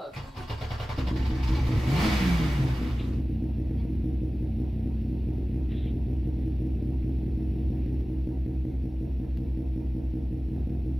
Look.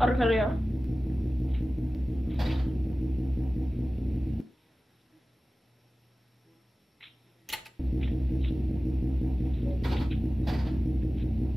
Arcadia.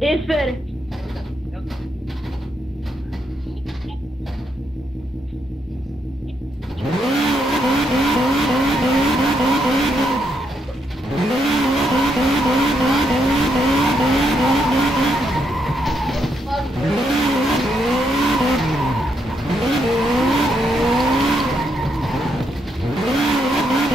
Esper.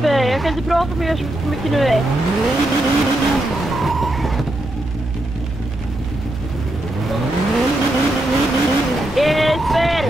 Inte, jag kan inte prata med er så mycket nu. Jesper!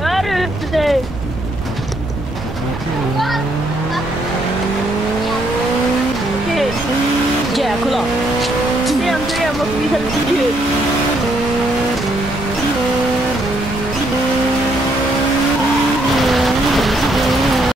Hör inte dig? because he is.